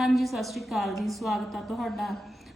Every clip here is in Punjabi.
ਹਾਂਜੀ, ਸਤਿ ਸ਼੍ਰੀ ਅਕਾਲ ਜੀ। ਸਵਾਗਤ ਆ ਤੁਹਾਡਾ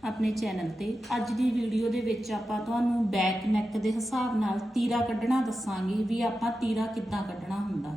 ਆਪਣੇ ਚੈਨਲ ਤੇ। ਅੱਜ ਦੀ ਵੀਡੀਓ ਦੇ ਵਿੱਚ ਆਪਾਂ ਤੁਹਾਨੂੰ ਬੈਕ ਨੈਕ ਦੇ ਹਿਸਾਬ ਨਾਲ ਤੀਰਾ ਕੱਢਣਾ ਦੱਸਾਂਗੇ ਵੀ ਆਪਾਂ ਤੀਰਾ ਕਿੱਦਾਂ ਕੱਢਣਾ ਹੁੰਦਾ।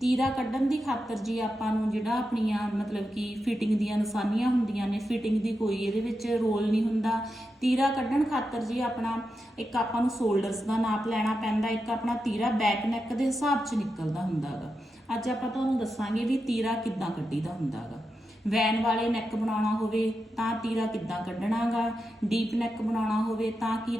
ਤੀਰਾ ਕੱਢਣ ਦੀ ਖਾਤਰ ਜੀ ਆਪਾਂ ਨੂੰ ਜਿਹੜਾ ਆਪਣੀਆਂ ਮਤਲਬ ਕਿ ਫਿਟਿੰਗ ਦੀਆਂ ਨਿਸ਼ਾਨੀਆਂ ਹੁੰਦੀਆਂ ਨੇ ਫਿਟਿੰਗ ਦੀ ਕੋਈ ਇਹਦੇ ਵਿੱਚ ਰੋਲ ਨਹੀਂ ਹੁੰਦਾ। ਤੀਰਾ ਕੱਢਣ ਖਾਤਰ ਜੀ ਆਪਣਾ ਇੱਕ ਆਪਾਂ ਨੂੰ ਸ਼ੋਲਡਰਸ ਦਾ ਨਾਪ ਲੈਣਾ ਪੈਂਦਾ, ਇੱਕ ਆਪਣਾ ਤੀਰਾ ਬੈਕ ਨੈਕ ਦੇ ਹਿਸਾਬ 'ਚ ਨਿਕਲਦਾ ਹੁੰਦਾਗਾ। ਅੱਜ ਆਪਾਂ ਤੁਹਾਨੂੰ ਦੱਸਾਂਗੇ ਵੀ ਤੀਰਾ ਕਿੱਦਾਂ ਕੱਢੀਦਾ ਹੁੰਦਾਗਾ। ਵੈਨ ਵਾਲੇ ਨੈਕ ਬਣਾਉਣਾ ਹੋਵੇ, ਤਾਂ ਤੀਰਾ ਕਿੱਦਾਂ ਕੱਢਣਾਗਾ? ਡੀਪ ਨੈਕ ਬਣਾਉਣਾ ਹੋਵੇ, ਤਾਂ ਕੀ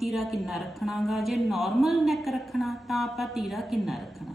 ਤੀਰਾ ਕਿੰਨਾ ਰੱਖਣਾਗਾ? ਜੇ ਨਾਰਮਲ ਨੈਕ ਰੱਖਣਾ, ਤਾਂ ਆਪਾਂ ਤੀਰਾ ਕਿੰਨਾ ਰੱਖਣਾ?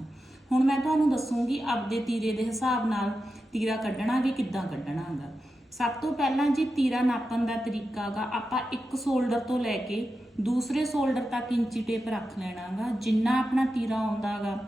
ਹੁਣ ਮੈਂ ਤੁਹਾਨੂੰ ਦੱਸੂਗੀ ਆਪਦੇ ਤੀਰੇ ਦੇ ਹਿਸਾਬ ਨਾਲ ਤੀਰਾ ਕੱਢਣਾ ਵੀ ਕਿੱਦਾਂ ਕੱਢਣਾਗਾ। ਸਭ ਤੋਂ ਪਹਿਲਾਂ ਜੀ ਤੀਰਾ ਨਾਪਣ ਦਾ ਤਰੀਕਾਗਾ, ਆਪਾਂ ਇੱਕ ਸ਼ੋਲਡਰ ਤੋਂ ਲੈ ਕੇ ਦੂਸਰੇ ਸ਼ੋਲਡਰ ਤੱਕ ਇੰਚੀ ਟੇਪ ਰੱਖ ਲੈਣਾਗਾ, ਜਿੰਨਾ ਆਪਣਾ ਤੀਰਾ ਆਉਂਦਾਗਾ।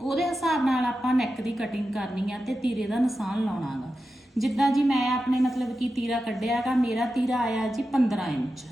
ਉਹਦੇ ਹਿਸਾਬ ਨਾਲ ਆਪਾਂ ਨੈਕ ਦੀ ਕਟਿੰਗ ਕਰਨੀ ਆ ਤੇ ਤੀਰੇ ਦਾ ਨਿਸ਼ਾਨ ਲਾਉਣਾਗਾ। ਜਿੱਦਾਂ ਜੀ ਮੈਂ ਆਪਣੇ ਮਤਲਬ ਕਿ ਤੀਰਾ ਕੱਢਿਆਗਾ ਮੇਰਾ ਤੀਰਾ ਆਇਆ ਜੀ 15 ਇੰਚ।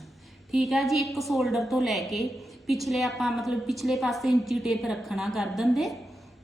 ਠੀਕ ਆ ਜੀ, ਇੱਕ ਸ਼ੋਲਡਰ ਤੋਂ ਲੈ ਕੇ ਪਿਛਲੇ ਆਪਾਂ ਮਤਲਬ ਪਿਛਲੇ ਪਾਸੇ ਇੰਚੀ ਟੇਪ ਰੱਖਣਾ ਗਰਦਨ ਦੇ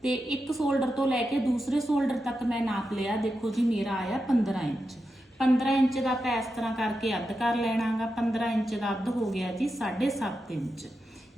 ਤੇ ਇੱਕ ਸ਼ੋਲਡਰ ਤੋਂ ਲੈ ਕੇ ਦੂਸਰੇ ਸ਼ੋਲਡਰ ਤੱਕ ਮੈਂ ਨਾਪ ਲਿਆ। ਦੇਖੋ ਜੀ, ਮੇਰਾ ਆਇਆ 15 ਇੰਚ। 15 ਇੰਚ ਦਾ ਆਪਾਂ ਇਸ ਤਰ੍ਹਾਂ ਕਰਕੇ ਅੱਧ ਕਰ ਲੈਣਾਗਾ। 15 ਇੰਚ ਦਾ ਅੱਧ ਹੋ ਗਿਆ ਜੀ 7.5 ਇੰਚ।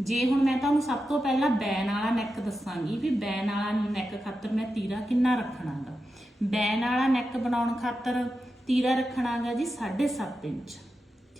ਜੇ ਹੁਣ ਮੈਂ ਤੁਹਾਨੂੰ ਸਭ ਤੋਂ ਪਹਿਲਾਂ ਬੈਨ ਵਾਲਾ ਨੈਕ ਦੱਸਾਂਗੀ ਵੀ ਬੈਨ ਵਾਲਾ ਨੈਕ ਖਾਤਰ ਮੈਂ ਤੀਰਾ ਕਿੰਨਾ ਰੱਖਣਾਗਾ। ਬੈਨ ਵਾਲਾ ਨੈਕ ਬਣਾਉਣ ਖਾਤਰ ਤੀਰਾ ਰੱਖਣਾਗਾ ਜੀ 7.5 ਇੰਚ।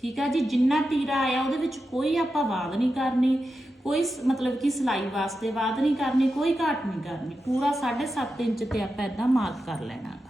ਠੀਕ ਆ ਜੀ, ਜਿੰਨਾ ਤੀਰਾ ਆਇਆ ਉਹਦੇ ਵਿੱਚ ਕੋਈ ਆਪਾਂ ਵਾਧ ਨਹੀਂ ਕਰਨੀ, ਕੋਈ ਸ- ਮਤਲਬ ਕਿ ਸਿਲਾਈ ਵਾਸਤੇ ਵਾਧ ਨਹੀਂ ਕਰਨੀ, ਕੋਈ ਘਾਟ ਨਹੀਂ ਕਰਨੀ। ਪੂਰਾ 7.5 ਇੰਚ ਤੇ ਆਪਾਂ ਇਦਾਂ ਮਾਰਕ ਕਰ ਲੈਣਾਗਾ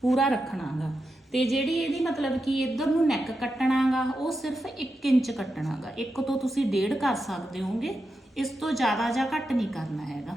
ਪੂਰਾ ਰੱਖਣਾਗਾ ਤੇ ਜਿਹੜੀ ਇਹਦੀ ਮਤਲਬ ਕਿ ਇਧਰ ਨੂੰ ਨੈਕ ਕੱਟਣਾਗਾ ਉਹ ਸਿਰਫ 1 ਇੰਚ ਕੱਟਣਾਗਾ ਇੱਕ ਤੋਂ ਤੁਸੀਂ ਡੇਢ ਕਰ ਸਕਦੇ ਹੋਗੇ ਇਸ ਤੋਂ ਜ਼ਿਆਦਾ ਜਾਂ ਘੱਟ ਨਹੀਂ ਕਰਨਾ ਹੈਗਾ।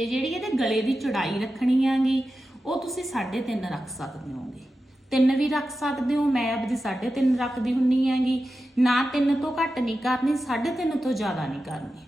ਤੇ ਜਿਹੜੀ ਇਹਦੇ ਗਲੇ ਦੀ ਚੌੜਾਈ ਰੱਖਣੀ ਆਗੀ, ਉਹ ਤੁਸੀਂ 3.5 ਰੱਖ ਸਕਦੇ ਹੋਗੇ। ਤਿੰਨ ਵੀ ਰੱਖ ਸਕਦੇ ਹੋ, ਮੈਂ ਆਪਦੀ 3.5 ਰੱਖਦੀ ਹੁੰਨੀ ਹੈਗੀ ਨਾ ਤਿੰਨ ਤੋਂ ਘੱਟ ਨਹੀਂ ਕਰਨੀ 3.5 ਤੋਂ ਜ਼ਿਆਦਾ ਨਹੀਂ ਕਰਨੀ।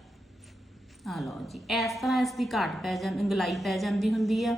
ਆ ਲਓ ਜੀ, ਇਸ ਤਰ੍ਹਾਂ ਇਸ ਦੀ ਘਾਟ ਪੈ ਜਾਂਦੀ ਗਲਾਈ ਪੈ ਜਾਂਦੀ ਹੁੰਦੀ ਆ।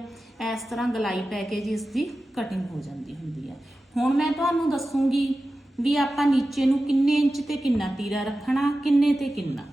ਇਸ ਤਰ੍ਹਾਂ ਗਲਾਈ ਪੈ ਕੇ ਜੀ ਇਸ ਦੀ ਕਟਿੰਗ ਹੋ ਜਾਂਦੀ ਹੁੰਦੀ ਆ। ਹੁਣ ਮੈਂ ਤੁਹਾਨੂੰ ਦੱਸੂਗੀ ਵੀ ਆਪਾਂ ਨੀਚੇ ਨੂੰ ਕਿੰਨੇ ਇੰਚ ਤੇ ਕਿੰਨਾ ਤੀਰਾ ਰੱਖਣਾ, ਕਿੰਨੇ ਤੇ ਕਿੰਨਾ।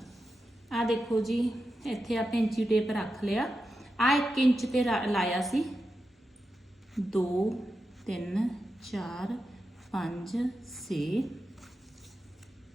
ਆ ਦੇਖੋ ਜੀ, ਇੱਥੇ ਆਪਾਂ ਇੰਚੀ ਟੇਪ ਰੱਖ ਲਿਆ। ਆ 1 ਇੰਚ ਤੇ ਰਾ- ਲਾਇਆ ਸੀ। 2 3 4 5 6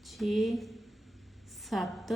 6 7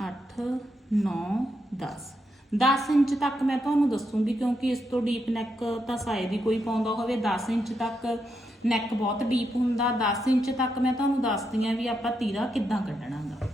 8 9 10 10 ਇੰਚ ਤੱਕ ਮੈਂ ਤੁਹਾਨੂੰ ਦੱਸੂਗੀ ਕਿਉਂਕਿ ਇਸ ਤੋਂ ਡੀਪ ਨੈਕ ਤਾਂ ਸ਼ਾਇਦ ਹੀ ਕੋਈ ਪਾਉਂਦਾ ਹੋਵੇ। 10 ਇੰਚ ਤੱਕ ਨੈਕ ਬਹੁਤ ਡੀਪ ਹੁੰਦਾ। 10 ਇੰਚ ਤੱਕ ਮੈਂ ਤੁਹਾਨੂੰ ਦੱਸਦੀ ਆ ਵੀ ਆਪਾਂ ਤੀਰਾ ਕਿੱਦਾਂ ਕੱਢਣਾਗਾ।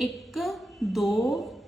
1 2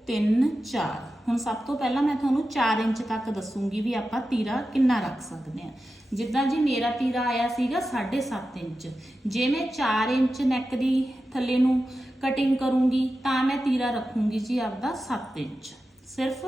3 4 ਹੁਣ ਸਭ ਤੋਂ ਪਹਿਲਾਂ ਮੈਂ ਤੁਹਾਨੂੰ 4 ਇੰਚ ਤੱਕ ਦੱਸੂਗੀ ਵੀ ਆਪਾਂ ਤੀਰਾ ਕਿੰਨਾ ਰੱਖ ਸਕਦੇ ਆ ਜਿੱਦਾਂ ਜੀ ਮੇਰਾ ਤੀਰਾ ਆਇਆ ਸੀਗਾ 7.5 ਇੰਚ। ਜੇ ਮੈਂ 4 ਇੰਚ ਨੈਕ ਦੀ ਥੱਲੇ ਨੂੰ ਕਟਿੰਗ ਕਰੂੰਗੀ, ਤਾਂ ਮੈਂ ਤੀਰਾ ਰੱਖੂੰਗੀ ਜੀ ਆਪਦਾ 7 ਇੰਚ। ਸਿਰਫ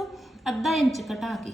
ਅੱਧਾ ਇੰਚ ਘਟਾ ਕੇ।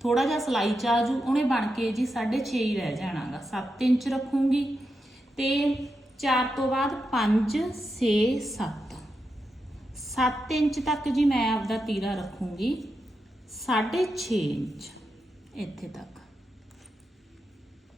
ਥੋੜਾ ਜਿਹਾ ਸਲਾਈ ਚ ਆਜੂ ਉਹਨੇ ਬਣ ਕੇ ਜੀ 6.5 ਹੀ ਰਹਿ ਜਾਣਾਗਾ। 7 ਇੰਚ ਰੱਖੂੰਗੀ ਤੇ 4 ਤੋਂ ਬਾਅਦ 5 6 7 7 ਇੰਚ ਤੱਕ ਜੀ ਮੈਂ ਆਪਦਾ ਤੀਰਾ ਰੱਖੂੰਗੀ। 6.5 ਇੰਚ, ਇੱਥੇ ਤੱਕ।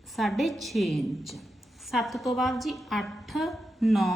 6.5 ਇੰਚ। 7 ਤੋਂ ਬਾਅਦ ਜੀ 8 9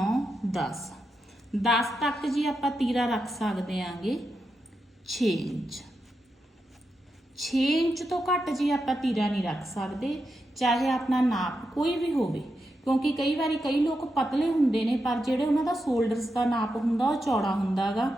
10 10 ਤੱਕ ਜੀ ਆਪਾਂ ਤੀਰਾ ਰੱਖ ਸਕਦੇ ਆਂਗੇ। 6 ਇੰਚ। 6 ਇੰਚ ਤੋਂ ਘੱਟ ਜੀ ਆਪਾਂ ਤੀਰਾ ਨਹੀਂ ਰੱਖ ਸਕਦੇ। ਚਾਹੇ ਆਪਣਾ ਨਾਪ ਕੋਈ ਵੀ ਹੋਵੇ। ਕਿਉਂਕਿ ਕਈ ਵਾਰੀ ਕਈ ਲੋਕ ਪਤਲੇ ਹੁੰਦੇ ਨੇ, ਪਰ ਜਿਹੜੇ ਉਹਨਾਂ ਦਾ ਸ਼ੋਲਡਰਸ ਦਾ ਨਾਪ ਹੁੰਦਾ, ਉਹ ਚੌੜਾ ਹੁੰਦਾਗਾ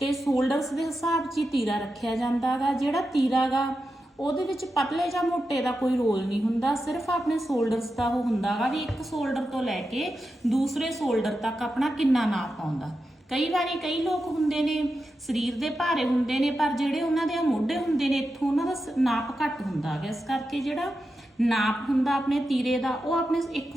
ਤੇ ਸ਼ੋਲਡਰਸ ਦੇ ਹਿਸਾਬ 'ਚ ਹੀ ਤੀਰਾ ਰੱਖਿਆ ਜਾਂਦਾਗਾ ਜਿਹੜਾ ਤੀਰਾਗਾ ਉਹਦੇ ਵਿੱਚ ਪਤਲੇ ਜਾਂ ਮੋਟੇ ਦਾ ਕੋਈ ਰੋਲ ਨਹੀਂ ਹੁੰਦਾ। ਸਿਰਫ ਆਪਣੇ ਸ਼ੋਲਡਰਸ ਦਾ ਉਹ ਹੁੰਦਾਗਾ ਵੀ ਇੱਕ ਸ਼ੋਲਡਰ ਤੋਂ ਲੈ ਕੇ ਦੂਸਰੇ ਸ਼ੋਲਡਰ ਤੱਕ ਆਪਣਾ ਕਿੰਨਾ ਨਾਪ ਆਉਂਦਾ। ਕਈ ਵਾਰੀ ਕਈ ਲੋਕ ਹੁੰਦੇ ਨੇ, ਸਰੀਰ ਦੇ ਭਾਰੇ ਹੁੰਦੇ ਨੇ, ਪਰ ਜਿਹੜੇ ਉਹਨਾਂ ਦੇ ਮੋਢੇ ਹੁੰਦੇ ਨੇ, ਇੱਥੋਂ ਉਹਨਾਂ ਦਾ ਸ- ਨਾਪ ਘੱਟ ਹੁੰਦਾ ਹੈ ਇਸ ਕਰਕੇ ਜਿਹੜਾ ਨਾਪ ਹੁੰਦਾ ਆਪਣੇ ਤੀਰੇ ਦਾ, ਉਹ ਆਪਣੇ ਇੱਕ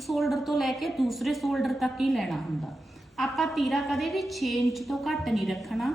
ਸ਼ੋਲਡਰ ਤੋਂ ਲੈ ਕੇ ਦੂਸਰੇ ਸ਼ੋਲਡਰ ਤੱਕ ਹੀ ਲੈਣਾ ਹੁੰਦਾ। ਆਪਾਂ ਤੀਰਾ ਕਦੇ ਵੀ 6 ਇੰਚ ਤੋਂ ਘੱਟ ਨਹੀਂ ਰੱਖਣਾ।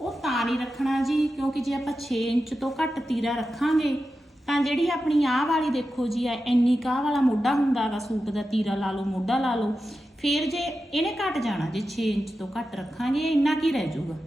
ਉਹ ਤਾਂ ਨਹੀਂ ਰੱਖਣਾ ਜੀ, ਕਿਉਂਕਿ ਜੇ ਆਪਾਂ 6 ਇੰਚ ਤੋਂ ਘੱਟ ਤੀਰਾ ਰੱਖਾਂਗੇ, ਤਾਂ ਜਿਹੜੀ ਆਪਣੀ ਆਹ ਵਾਲੀ ਦੇਖੋ ਜੀ ਆ ਇੰਨੀ ਕਾਹ ਵਾਲਾ ਮੋਢਾ ਹੁੰਦਾਗਾ ਸੂਟ ਦਾ ਤੀਰਾ ਲਾ ਲਓ, ਮੋਢਾ ਲਾ ਲਓ, ਫਿਰ ਜੇ ਇਹਨੇ ਘਟ ਜਾਣਾ, ਜੇ 6 ਇੰਚ ਤੋਂ ਘੱਟ ਰੱਖਾਂਗੇ, ਇੰਨਾ ਕੀ ਰਹਿ ਜਾਊਗਾ?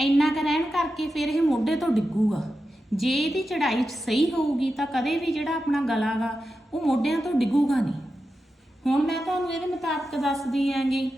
ਇੰਨਾ ਕੁ ਰਹਿਣ ਕਰਕੇ ਫਿਰ ਇਹ ਮੋਢੇ ਤੋਂ ਡਿੱਗੂਗਾ। ਜੇ ਇਹਦੀ ਚੜਾਈ ਸਹੀ ਹੋਊਗੀ ਤਾਂ ਕਦੇ ਵੀ ਜਿਹੜਾ ਆਪਣਾ ਗਲਾ ਗਾ, ਉਹ ਮੋਢਿਆਂ ਤੋਂ ਡਿੱਗੂਗਾ ਨਹੀਂ। ਹੁਣ ਮੈਂ ਤੁਹਾਨੂੰ ਇਹਦੇ ਮੁਤਾਬਕ ਦੱਸਦੀ ਆਂਗੀ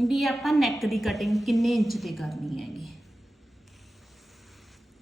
ਵੀ ਆਪਾਂ ਨੈਕ ਦੀ ਕਟਿੰਗ ਕਿੰਨੇ ਇੰਚ ਤੇ ਕਰਨੀ ਹੈਗੀ।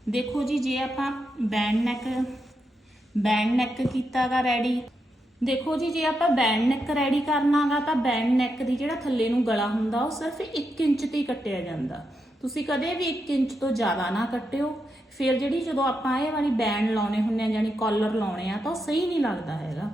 ਦੇਖੋ ਜੀ, ਜੇ ਆਪਾਂ ਬੈਂਡ ਨੈਕ ਬੈਂਡ ਨੈਕ ਕੀਤਾਗਾ ਰੈਡੀ ਦੇਖੋ ਜੀ, ਜੇ ਆਪਾਂ ਬੈਂਡ ਨੈਕ ਰੈਡੀ ਕਰਨਾਗਾ ਤਾਂ ਬੈਂਡ ਨੈਕ ਦੀ ਜਿਹੜਾ ਥੱਲੇ ਨੂੰ ਗਲਾ ਹੁੰਦਾ, ਉਹ ਸਿਰਫ 1 ਇੰਚ ਤੇ ਹੀ ਕੱਟਿਆ ਜਾਂਦਾ। ਤੁਸੀਂ ਕਦੇ ਵੀ 1 ਇੰਚ ਤੋਂ ਜ਼ਿਆਦਾ ਨਾ ਕੱਟਿਓ। ਫਿਰ ਜਿਹੜੀ ਜਦੋਂ ਆਪਾਂ ਇਹ ਵਾਲੀ ਬੈਂਡ ਲਾਉਣੇ ਹੁੰਨੇ ਆ, ਯਾਨੀ ਕਾਲਰ ਲਾਉਣੇ ਆ, ਤਾਂ ਉਹ ਸਹੀ ਨਹੀਂ ਲੱਗਦਾ ਹੈਗਾ।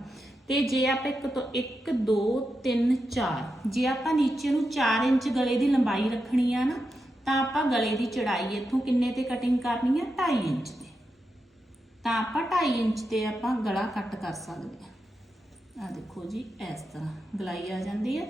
ਤੇ ਜੇ ਆਪਾਂ ਇੱਕ ਤੋਂ 1 2 3 4 ਜੇ ਆਪਾਂ ਨੀਚੇ ਨੂੰ 4 ਇੰਚ ਗਲੇ ਦੀ ਲੰਬਾਈ ਰੱਖਣੀ ਆ ਨਾ, ਤਾਂ ਆਪਾਂ ਗਲੇ ਦੀ ਚੜਾਈ ਇੱਥੋਂ ਕਿੰਨੇ ਤੇ ਕਟਿੰਗ ਕਰਨੀ ਆ? 2.5 ਇੰਚ ਤੇ। ਤਾਂ ਆਪਾਂ 2.5 ਇੰਚ ਤੇ ਆਪਾਂ ਗਲਾ ਕੱਟ ਕਰ ਸਕਦੇ ਆ। ਆ ਦੇਖੋ ਜੀ, ਇਸ ਤਰ੍ਹਾਂ ਗਲਾਈ ਆ ਜਾਂਦੀ ਹੈ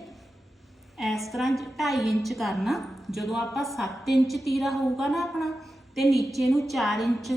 ਇਸ ਤਰ੍ਹਾਂ 2.5 ਇੰਚ ਕਰਨਾ, ਜਦੋਂ ਆਪਾਂ 7 ਇੰਚ ਤੀਰਾ ਹੋਊਗਾ ਨਾ ਆਪਣਾ ਤੇ ਨੀਚੇ ਨੂੰ 4 ਇੰਚ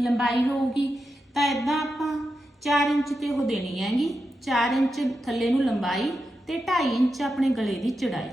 ਲੰਬਾਈ ਹੋਊਗੀ, ਤਾਂ ਇਦਾਂ ਆਪਾਂ 4 ਇੰਚ ਤੇ ਉਹ ਦੇਣੀ ਹੈਗੀ। 4 ਇੰਚ ਥੱਲੇ ਨੂੰ ਲੰਬਾਈ ਤੇ 2.5 ਇੰਚ ਆਪਣੇ ਗਲੇ ਦੀ ਚੜਾਈ।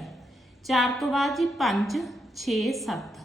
4 ਤੋਂ ਬਾਅਦ ਜੀ 5 6 7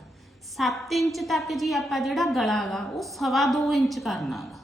7 ਇੰਚ ਤੱਕ ਜੀ ਆਪਾਂ ਜਿਹੜਾ ਗਲਾ ਗਾ, ਉਹ ਸਵਾ 2 ਇੰਚ ਕਰਨਾ ਗਾ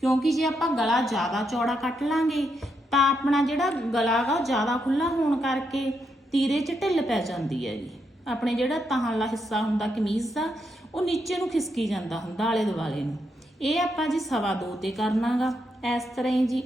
ਕਿਉਂਕਿ ਜੇ ਆਪਾਂ ਗਲਾ ਜ਼ਿਆਦਾ ਚੌੜਾ ਕੱਟ ਲਾਂਗੇ, ਤਾਂ ਆਪਣਾ ਜਿਹੜਾ ਗਲਾ ਗਾ ਜ਼ਿਆਦਾ ਖੁੱਲਾ ਹੋਣ ਕਰਕੇ ਤੀਰੇ 'ਚ ਢਿੱਲ ਪੈ ਜਾਂਦੀ ਹੈ ਜੀ ਆਪਣੇ ਜਿਹੜਾ ਤਾਹਲਾ ਹਿੱਸਾ ਹੁੰਦਾ, ਕਮੀਜ਼ ਦਾ, ਉਹ ਨੀਚੇ ਨੂੰ ਖਿਸਕੀ ਜਾਂਦਾ ਹੁੰਦਾ ਆਲੇ ਦੁਆਲੇ ਨੂੰ। ਇਹ ਆਪਾਂ ਜੀ ਸਵਾ 2 ਤੇ ਕਰਨਾਗਾ। ਇਸ ਤਰ੍ਹਾਂ ਹੀ ਜੀ।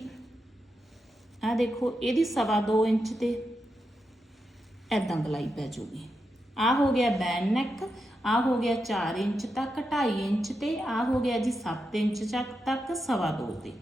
ਆ ਦੇਖੋ, ਇਹਦੀ ਸਵਾ 2 ਇੰਚ ਤੇ ਐਦਾਂ ਗਲਾਈ ਪੈ ਜੂਗੀ। ਆ ਹੋ ਗਿਆ ਬੈਨ ਨੈਕ, ਆ ਹੋ ਗਿਆ 4 ਇੰਚ ਤੱਕ 2.5 ਇੰਚ ਤੇ, ਆ ਹੋ ਗਿਆ ਜੀ 7 ਇੰਚ ਤੱਕ ਤੱਕ ਸਵਾ 2 ਤੇ।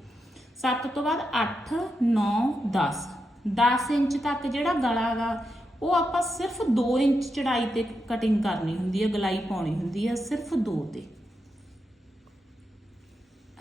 7 ਤੋਂ ਬਾਅਦ 8 9 10 10 ਇੰਚ ਤੱਕ ਜਿਹੜਾ ਗਲਾ ਗਾ ਉਹ ਆਪਾਂ ਸਿਰਫ 2 ਇੰਚ ਚੜਾਈ ਤੇ ਕਟਿੰਗ ਕਰਨੀ ਹੁੰਦੀ ਹੈ ਗਲਾਈ ਪਾਉਣੀ ਹੁੰਦੀ ਹੈ ਸਿਰਫ 2 ਤੇ।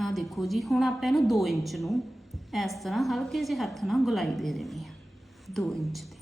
ਆ ਦੇਖੋ ਜੀ, ਹੁਣ ਆਪਾਂ ਇਹਨੂੰ 2 ਇੰਚ ਨੂੰ ਇਸ ਤਰ੍ਹਾਂ ਹਲਕੇ ਜਿਹੇ ਹੱਥ ਨਾਲ ਗੁਲਾਈ ਦੇ ਦੇਣੀ ਹੈ 2 ਇੰਚ ਤੇ।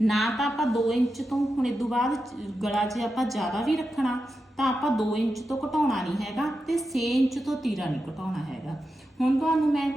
ਨਾ ਤਾਂ ਆਪਾਂ 2 ਇੰਚ ਤੋਂ, ਹੁਣ ਇਦੋਂ ਬਾਅਦ ਗਲਾ ਜੇ ਆਪਾਂ ਜ਼ਿਆਦਾ ਵੀ ਰੱਖਣਾ, ਤਾਂ ਆਪਾਂ 2 ਇੰਚ ਤੋਂ ਘਟਾਉਣਾ ਨਹੀਂ ਹੈਗਾ ਤੇ 6 ਇੰਚ ਤੋਂ ਤੀਰਾ ਨਹੀਂ ਘਟਾਉਣਾ ਹੈਗਾ। ਹੁਣ ਤੁਹਾਨੂੰ ਮੈਂ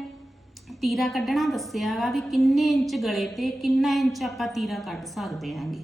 ਤੀਰਾ ਕੱਢਣਾ ਦੱਸਿਆ ਦੱਸਿਆਗਾ ਵੀ ਕਿੰਨੇ ਇੰਚ ਗਲੇ ਤੇ ਕਿੰਨਾ ਇੰਚ ਆਪਾਂ ਤੀਰਾ ਕੱਢ ਸਕਦੇ ਹਾਂਗੇ।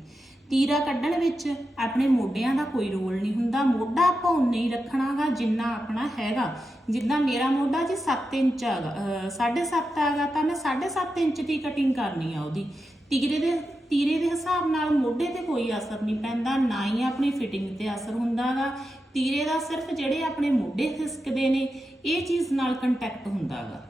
ਤੀਰਾ ਕੱਢਣ ਵਿੱਚ ਆਪਣੇ ਮੋਢਿਆਂ ਦਾ ਕੋਈ ਰੋਲ ਨਹੀਂ ਹੁੰਦਾ। ਮੋਢਾ ਆਪਾਂ ਉਨੇ ਹੀ ਰੱਖਣਾਗਾ ਜਿੰਨਾ ਆਪਣਾ ਹੈਗਾ। ਜਿੱਦਾਂ ਮੇਰਾ ਮੋਢਾ ਜੀ 7 ਇੰਚ ਹੈਗਾ 7.5 ਹੈਗਾ ਤਾਂ ਮੈਂ 7.5 ਇੰਚ ਦੀ ਕਟਿੰਗ ਕਰਨੀ ਆ ਉਹਦੀ। ਤੀਰੇ ਦੇ ਤੀਰੇ ਦੇ ਹਿਸਾਬ ਨਾਲ ਮੋਢੇ ਤੇ ਕੋਈ ਅਸਰ ਨਹੀਂ ਪੈਂਦਾ, ਨਾ ਹੀ ਆਪਣੀ ਫਿਟਿੰਗ ਤੇ ਅਸਰ ਹੁੰਦਾਗਾ ਤੀਰੇ ਦਾ ਸਿਰਫ ਜਿਹੜੇ ਆਪਣੇ ਮੋਢੇ ਖਿਸਕਦੇ ਨੇ, ਇਹ ਚੀਜ਼ ਨਾਲ ਕੰਟੈਕਟ ਹੁੰਦਾਗਾ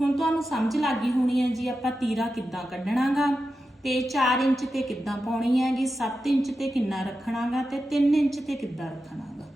ਹੁਣ ਤੁਹਾਨੂੰ ਸਮਝ ਲੱਗ ਗਈ ਹੋਣੀ ਹੈ ਜੀ ਆਪਾਂ ਤੀਰਾ ਕਿੱਦਾਂ ਕੱਢਣਾਗਾ ਤੇ 4 ਇੰਚ ਤੇ ਕਿੱਦਾਂ ਪਾਉਣੀ ਹੈਗੀ 7 ਇੰਚ ਤੇ ਕਿੰਨਾ ਰੱਖਣਾਗਾ ਤੇ 3 ਇੰਚ ਤੇ ਕਿੱਦਾਂ ਰੱਖਣਾਗਾ।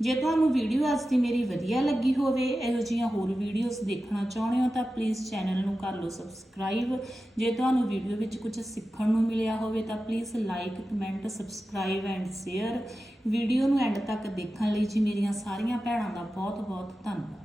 ਜੇ ਤੁਹਾਨੂੰ ਵੀਡੀਓ ਅੱਜ ਦੀ ਮੇਰੀ ਵਧੀਆ ਲੱਗੀ ਹੋਵੇ, ਇਹੋ ਜਿਹੀਆਂ ਹੋਰ ਵੀਡੀਓਜ਼ ਦੇਖਣਾ ਚਾਹੁੰਦੇ ਹੋ ਤਾਂ ਪਲੀਜ਼ ਚੈਨਲ ਨੂੰ ਕਰ ਲਓ ਸਬਸਕ੍ਰਾਈਬ ਜੇ ਤੁਹਾਨੂੰ ਵੀਡੀਓ ਵਿੱਚ ਕੁਝ ਸਿੱਖਣ ਨੂੰ ਮਿਲਿਆ ਹੋਵੇ ਤਾਂ please like comment subscribe and share video ਨੂੰ ਐਂਡ ਤੱਕ ਦੇਖਣ ਲਈ ਜੀ ਮੇਰੀਆਂ ਸਾਰੀਆਂ ਭੈਣਾਂ ਦਾ ਬਹੁਤ ਬਹੁਤ ਧੰਨਵਾਦ।